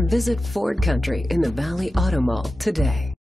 Visit Ford Country in the Valley Auto Mall today.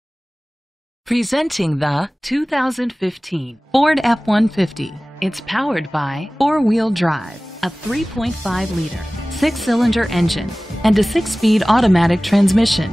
Presenting the 2015 Ford F-150. It's powered by four-wheel drive, a 3.5-liter, six-cylinder engine, and a six-speed automatic transmission.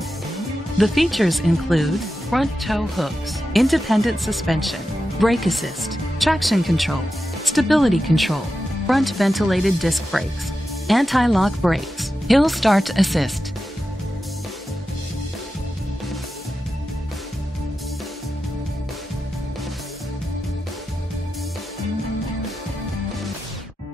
The features include front tow hooks, independent suspension, brake assist, traction control, stability control, front ventilated disc brakes, anti-lock brakes, hill start assist,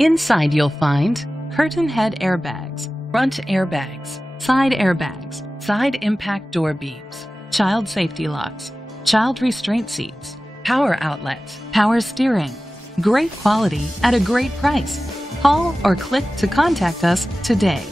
Inside you'll find curtain head airbags, front airbags, side airbags, side impact door beams, child safety locks, child restraint seats, power outlets, power steering. Great quality at a great price. Call or click to contact us today.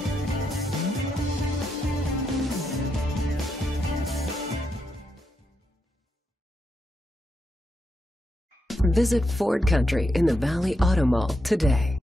Visit Ford Country in the Valley Auto Mall today.